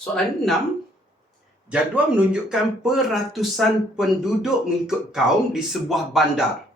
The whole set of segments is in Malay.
Soalan 6. Jadual menunjukkan peratusan penduduk mengikut kaum di sebuah bandar.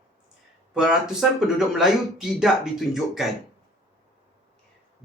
Peratusan penduduk Melayu tidak ditunjukkan.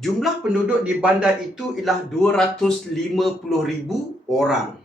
Jumlah penduduk di bandar itu ialah 250,000 orang.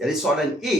Jadi soalan A,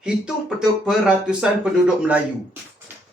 hitung peratusan penduduk Melayu.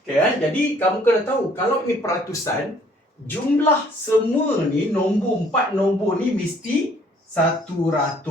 Okay, eh? Jadi kamu kena tahu kalau ni peratusan, jumlah semua ni nombor empat nombor ni mesti 100.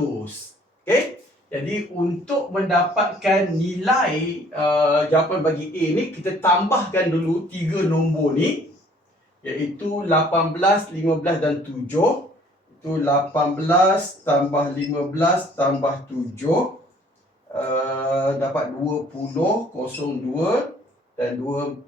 Okay? Jadi untuk mendapatkan nilai uh, jawapan bagi A ni kita tambahkan dulu tiga nombor ni iaitu 18, 15 dan 7. Itu 18 tambah 15 tambah 7 uh, dapat 20, 02 dan 24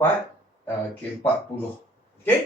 uh, okay, 40. Okey.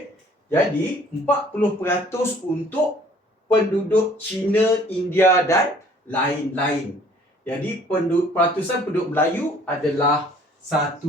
Jadi 40% untuk penduduk Cina, India dan lain-lain. Jadi penduduk, peratusan penduduk Melayu adalah 100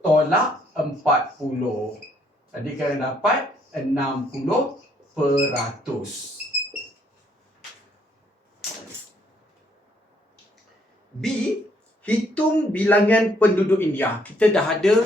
tolak 40. Jadi kalian dapat 60 peratus. B. Hitung bilangan penduduk India. Kita dah ada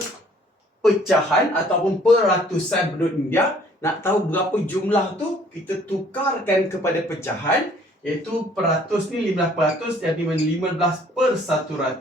pecahan ataupun peratusan penduduk India. Nak tahu berapa jumlah tu, kita tukarkan kepada pecahan iaitu peratus ni 15% jadi 15 per 100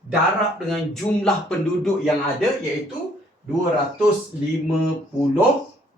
darab dengan jumlah penduduk yang ada iaitu 250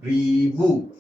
ribu.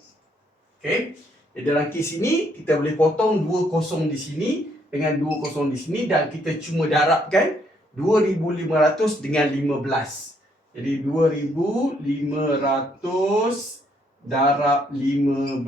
Okey. Dalam kes ini kita boleh potong 2 kosong di sini dengan 2 kosong di sini dan kita cuma darabkan 2500 dengan 15. Jadi 2500 darab 15.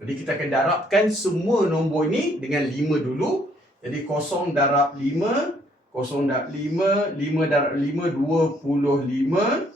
Jadi kita akan darabkan semua nombor ini dengan 5 dulu. Jadi kosong darab 5, kosong darab 5, 5 darab 5, 25.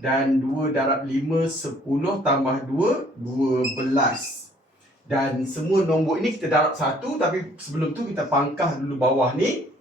Dan 2 darab 5, 10 tambah 2, 12. Dan semua nombor ini kita darab satu tapi sebelum tu kita pangkah dulu bawah ni.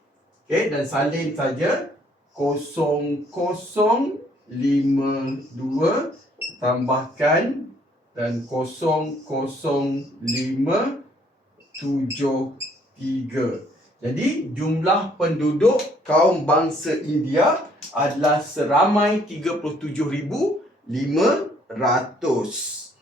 Okay, dan salin saja. Kosong, kosong, lima, dua. Tambahkan dan 00573. Jadi jumlah penduduk kaum bangsa India adalah seramai 37,500.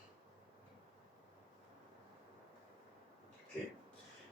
Okay.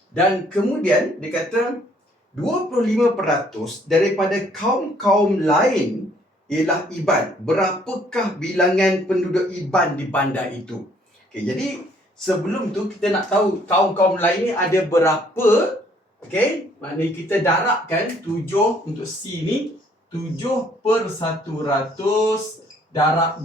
Dan kemudian dia kata 25% daripada kaum-kaum lain ialah Iban. Berapakah bilangan penduduk Iban di bandar itu? Okey, jadi sebelum tu kita nak tahu kaum-kaum lain ni ada berapa. Okey, maknanya kita darabkan 7 untuk C ni 7 per 100 darab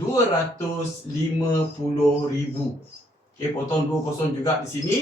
250 ribu. Okey, potong 2 kosong juga di sini.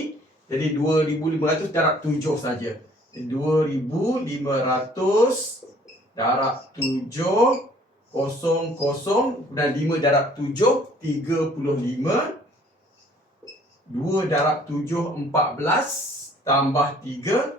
Jadi 2500 darab 7 saja. 2500 darab 7 kosong kosong dan lima darab tujuh tiga puluh lima. Dua darab tujuh empat belas tambah tiga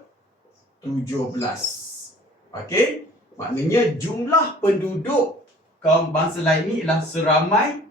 tujuh belas. Okey? Maknanya jumlah penduduk kaum bangsa lain ni ialah seramai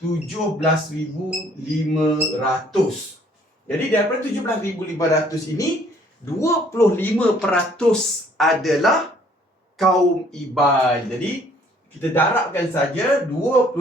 tujuh belas ribu lima ratus. Jadi daripada tujuh belas ribu lima ratus ini dua puluh lima peratus adalah kaum Iban. Jadi kita darabkan saja 25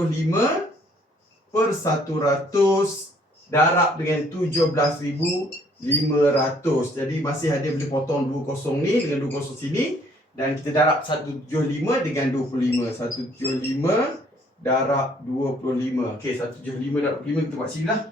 per 100 darab dengan 17,500. Jadi masih ada boleh potong 2 kosong ni dengan 2 kosong sini. Dan kita darab 175 dengan 25. 175 darab 25. Okey, 175 darab 25 kita buat sini lah.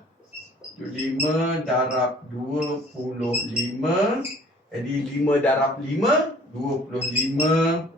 75 darab 25. Jadi 5 darab 5, 25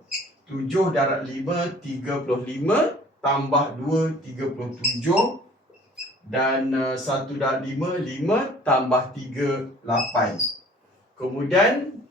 7 darab 5, 35 tambah 2, 37 dan uh, 1 darab 5, 5 tambah 3, 8 kemudian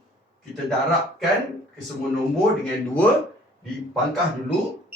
kita darabkan ke semua nombor dengan 2 dipangkah dulu.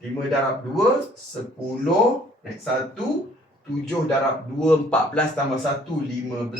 5 darab 2, 10 naik 1 7 darab 2, 14 tambah 1, 15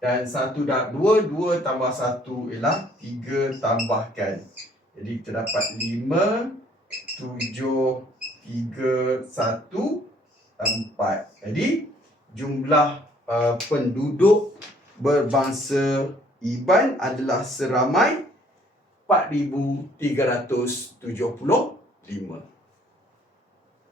dan 1 darab 2, 2 tambah 1 ialah 3 tambahkan jadi kita dapat 5, 7, 3, 1, 4. Jadi jumlah uh, penduduk berbangsa Iban adalah seramai 4375.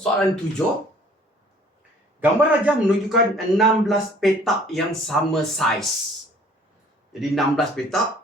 Soalan tujuh. Gambar rajah menunjukkan 16 petak yang sama saiz. Jadi 16 petak.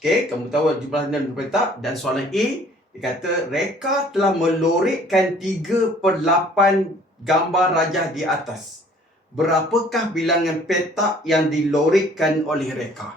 Okey, kamu tahu jumlah 16 petak dan soalan A dia kata reka telah melorikkan 3 per 8 gambar rajah di atas. Berapakah bilangan petak yang dilorikkan oleh reka?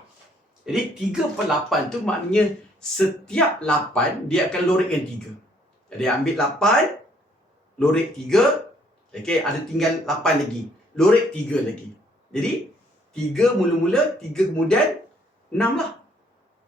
Jadi 3 per 8 tu maknanya setiap 8 dia akan lorikkan 3. Jadi ambil 8, lorik 3, Okey, ada tinggal 8 lagi. Lorek 3 lagi. Jadi 3 mula-mula, 3 kemudian 6 lah.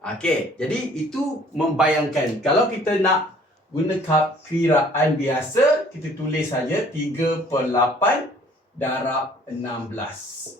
Okey, jadi itu membayangkan kalau kita nak guna kiraan biasa, kita tulis saja 3 per 8 darab 16.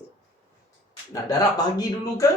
Nak darab bahagi dulu ke?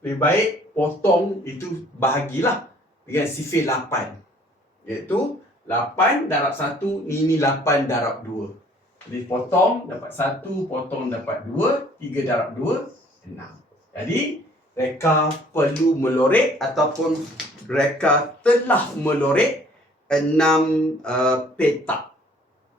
Lebih baik potong itu bahagilah dengan sifir 8. Iaitu 8 darab 1, ini 8 darab 2. Jadi potong dapat satu, potong dapat dua, tiga darab dua, enam. Jadi reka perlu melorek ataupun reka telah melorek enam uh, petak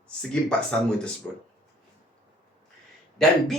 segi empat sama tersebut. Dan B,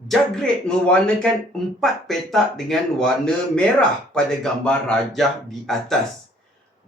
Jagret mewarnakan empat petak dengan warna merah pada gambar rajah di atas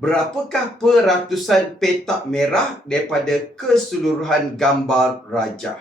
berapakah peratusan petak merah daripada keseluruhan gambar raja?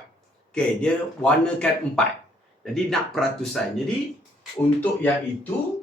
Okey, dia warnakan empat. Jadi nak peratusan. Jadi untuk yang itu,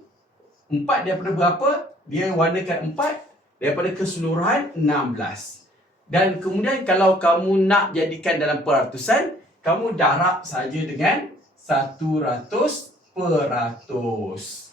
empat daripada berapa? Dia warnakan empat daripada keseluruhan enam belas. Dan kemudian kalau kamu nak jadikan dalam peratusan, kamu darab saja dengan satu ratus peratus.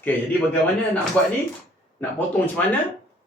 Okey, jadi bagaimana nak buat ni? Nak potong macam mana?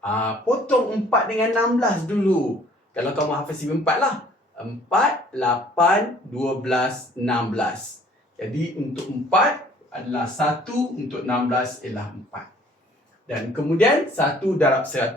Ah, potong 4 dengan 16 dulu. Kalau kamu hafal sifir 4 lah. 4, 8, 12, 16. Jadi untuk 4 adalah 1, untuk 16 ialah 4. Dan kemudian 1 darab 100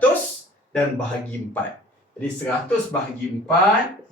dan bahagi 4. Jadi 100 bahagi 4.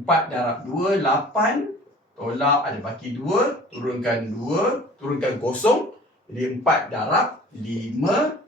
4 darab 2, 8. Tolak ada baki 2. Turunkan 2. Turunkan kosong. Jadi 4 darab 5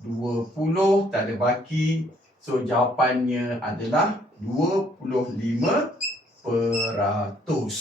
20 tak ada baki. So jawapannya adalah 25 peratus.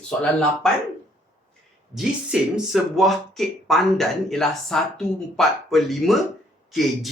Soalan 8. Jisim sebuah kek pandan ialah 1/4 per 5 kg.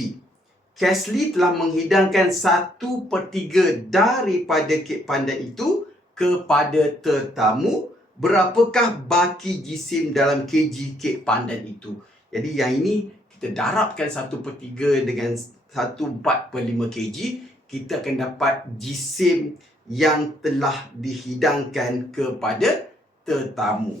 Casely telah menghidangkan satu per tiga daripada kek pandan itu kepada tetamu. Berapakah baki jisim dalam kg kek pandan itu? Jadi yang ini kita darabkan satu per tiga dengan satu empat per lima kg. Kita akan dapat jisim yang telah dihidangkan kepada tetamu.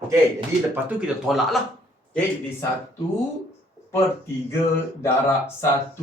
Okey, jadi lepas tu kita tolaklah. Okey, jadi satu per 3 darab 1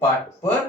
4 per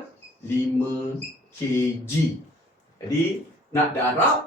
5 kg. Jadi nak darab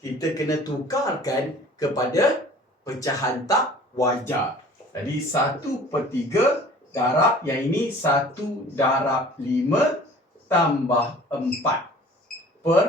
kita kena tukarkan kepada pecahan tak wajar. Jadi 1 per 3 darab yang ini 1 darab 5 tambah 4 per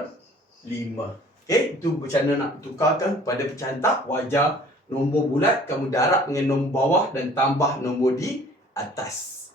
5. Okey, itu macam mana nak tukarkan pada pecahan tak wajar nombor bulat kamu darab dengan nombor bawah dan tambah nombor di atas.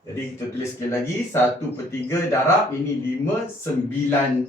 Jadi kita tulis sekali lagi. 1 per 3 darab. Ini 5. 9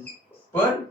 per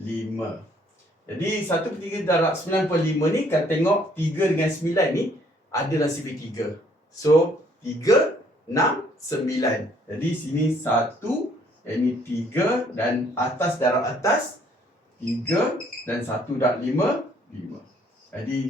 5. Jadi 1 per 3 darab 9 per 5 ni. Kita tengok 3 dengan 9 ni. Adalah sifir 3. So 3, 6, 9. Jadi sini 1. Ini 3. Dan atas darab atas. 3. Dan 1 darab 5. 5. Jadi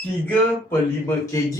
3 per 5 kg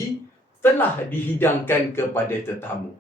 telah dihidangkan kepada tetamu.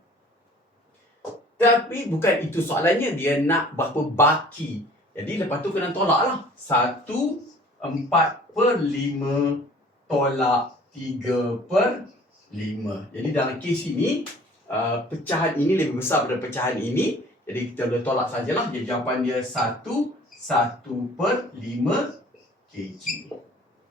Tapi bukan itu soalannya. Dia nak berapa baki. Jadi lepas tu kena tolak lah. Satu, empat per lima, tolak tiga per lima. Jadi dalam kes ini, uh, pecahan ini lebih besar daripada pecahan ini. Jadi kita boleh tolak sajalah. Dia jawapan dia satu 1 per 5 kg.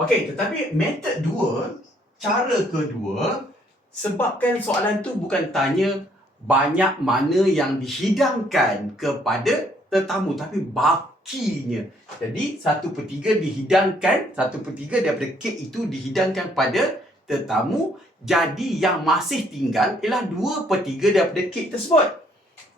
Okey, tetapi metod dua, cara kedua, sebabkan soalan tu bukan tanya banyak mana yang dihidangkan kepada tetamu, tapi bakinya. Jadi, satu per tiga dihidangkan, satu per tiga daripada kek itu dihidangkan pada tetamu. Jadi, yang masih tinggal ialah dua per tiga daripada kek tersebut.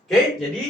Okey, jadi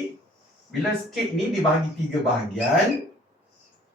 bila kek ni dibahagi tiga bahagian,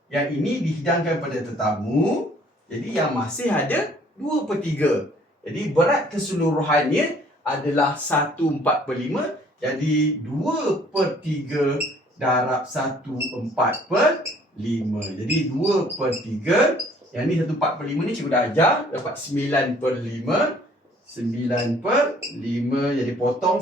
yang ini dihidangkan pada tetamu, jadi yang masih ada 2 per 3. Jadi berat keseluruhannya adalah 1 4 per 5. Jadi 2 per 3 darab 1 4 per 5. Jadi 2 per 3. Yang ni 1 4 per 5 ni cikgu dah ajar. Dapat 9 per 5. 9 per 5. Jadi potong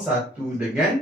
1 dengan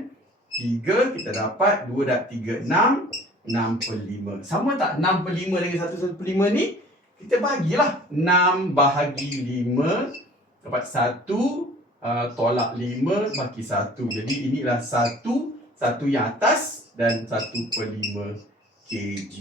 3. Kita dapat 2 darab 3 6. 6 per 5. Sama tak 6 per 5 dengan 1 1 per 5 ni? Kita bagilah 6 bahagi 5 dapat 1 uh, tolak 5 bagi 1 jadi inilah 1 1 yang atas dan 1 per 5 kg.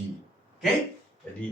Ok jadi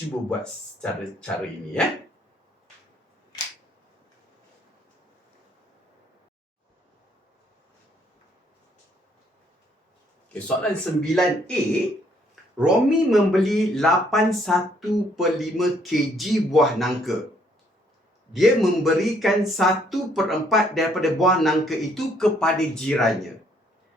cuba buat cara-cara ini ya. Okay, soalan 9A Romi membeli 81 per 5 kg buah nangka. Dia memberikan 1 per 4 daripada buah nangka itu kepada jirannya.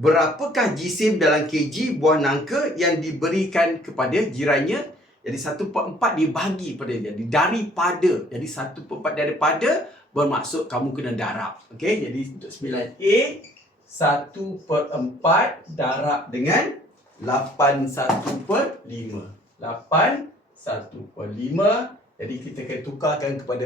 Berapakah jisim dalam kg buah nangka yang diberikan kepada jirannya? Jadi 1 per 4 dibagi pada dia. Jadi daripada. Jadi 1 per 4 daripada bermaksud kamu kena darab. Okey, jadi untuk 9A 1 per 4 darab dengan 8 1 per 5. 8 1 per 5. Jadi kita akan tukarkan kepada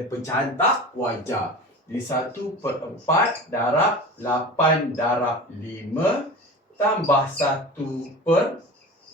pecahan tak wajar. Jadi 1 per 4 darab 8 darab 5 tambah 1 per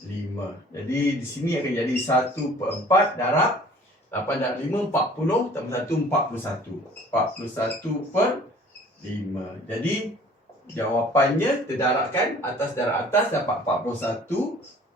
5. Jadi di sini akan jadi 1 per 4 darab 8 darab 5 40 tambah 1 41. 41 per 5. Jadi Jawapannya terdarabkan atas darab atas dapat 41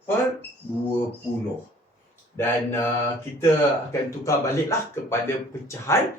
per 20. Dan uh, kita akan tukar baliklah kepada pecahan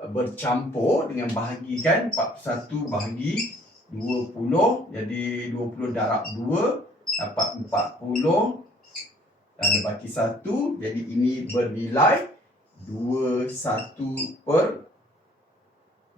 uh, bercampur dengan bahagikan 41 bahagi 20. Jadi 20 darab 2 dapat 40 dan bagi 1. Jadi ini bernilai 21 per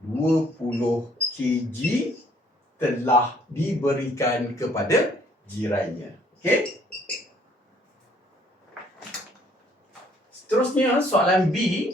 20 kg telah diberikan kepada jirannya. Okey? Seterusnya soalan B.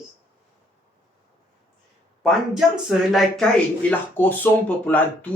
Panjang sehelai kain ialah 0.75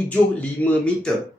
meter.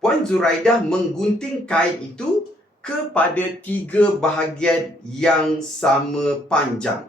Puan Zuraidah menggunting kain itu kepada tiga bahagian yang sama panjang.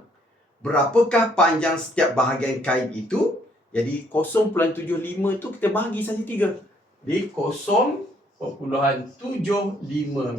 Berapakah panjang setiap bahagian kain itu? Jadi 0.75 tu kita bagi saja 3. Jadi 0.75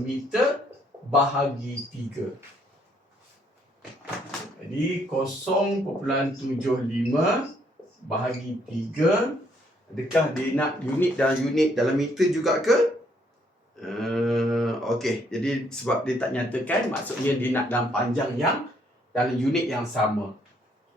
meter bahagi 3. Jadi 0.75 bahagi 3. Adakah dia nak unit dalam unit dalam meter juga ke? Uh, Okey, jadi sebab dia tak nyatakan maksudnya dia nak dalam panjang yang dalam unit yang sama.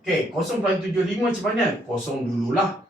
Okey, 0.75 macam mana? Kosong dululah.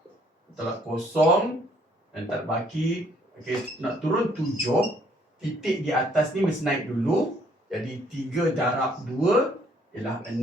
Letak kosong dan tak baki. Okey, nak turun 7. Titik di atas ni mesti naik dulu. Jadi 3 darab 2 ialah 6.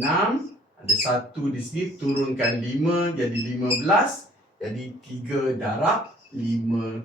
Ada 1 di sini turunkan 5 jadi 15. Jadi 3 darab 5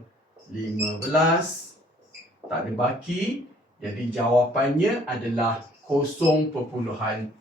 15. Tak ada baki. Jadi jawapannya adalah 0.25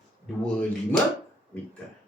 meter.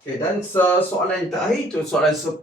Okay, dan soalan yang terakhir itu soalan 10.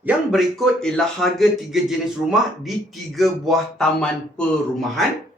Yang berikut ialah harga tiga jenis rumah di tiga buah taman perumahan.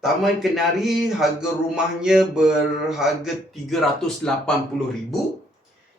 Taman Kenari harga rumahnya berharga RM380,000.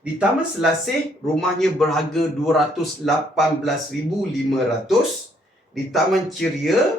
Di Taman Selasih rumahnya berharga RM218,500. Di Taman Ceria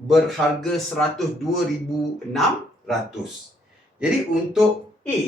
berharga RM102,600. Jadi untuk A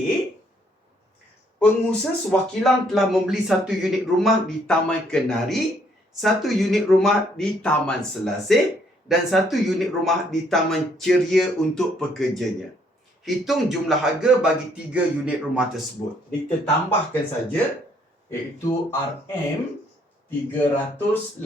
pengusaha sewakilan telah membeli satu unit rumah di Taman Kenari, satu unit rumah di Taman Selasih dan satu unit rumah di Taman Ceria untuk pekerjanya. Hitung jumlah harga bagi tiga unit rumah tersebut. Kita tambahkan saja iaitu RM 380,000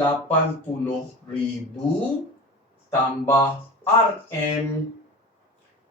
tambah RM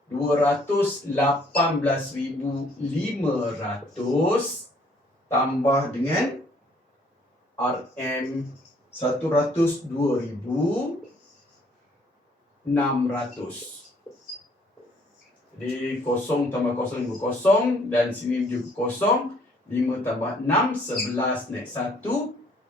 218,500 tambah dengan RM 102,600. Jadi kosong tambah kosong juga kosong dan sini juga kosong. 5 tambah 6, 11 naik 1.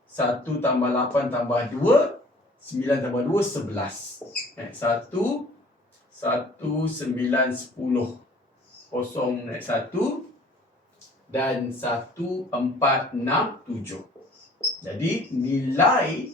1 tambah 8 tambah 2. 9 tambah 2, 11. Naik 1. 1, 9, 10. Kosong naik 1. Dan 1, 4, 6, 7. Jadi nilai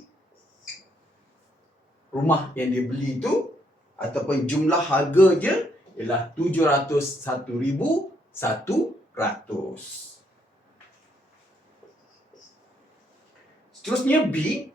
rumah yang dia beli tu ataupun jumlah harga je ialah 701,100. Seterusnya B.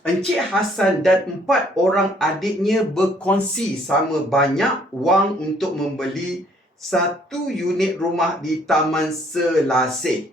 Encik Hasan dan empat orang adiknya berkongsi sama banyak wang untuk membeli satu unit rumah di Taman Selasih.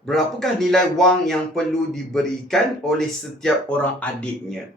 Berapakah nilai wang yang perlu diberikan oleh setiap orang adiknya?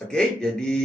Okey, jadi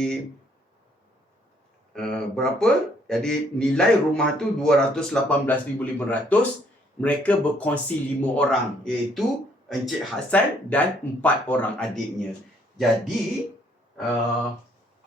uh, berapa? Jadi nilai rumah tu 218,500. Mereka berkongsi lima orang iaitu Encik Hasan dan empat orang adiknya. Jadi uh,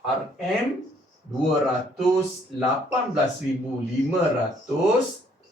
RM 218,500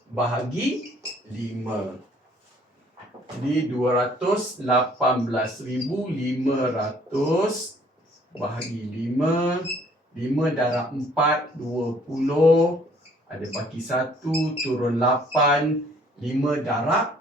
bahagi 5. Jadi 218,500 bahagi 5. 5 darab 4, 20. Ada baki 1, turun 8. 5 darab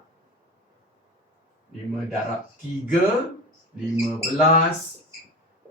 5 darab 3 15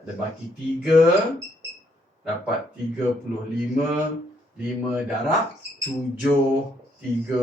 ada baki 3 dapat 35 5 darab 7 35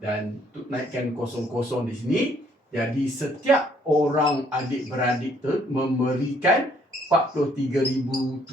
dan untuk naikkan kosong-kosong di sini jadi setiap orang adik-beradik tu memberikan 43,700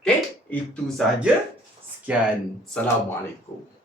Okey, itu saja. Sekian. Assalamualaikum.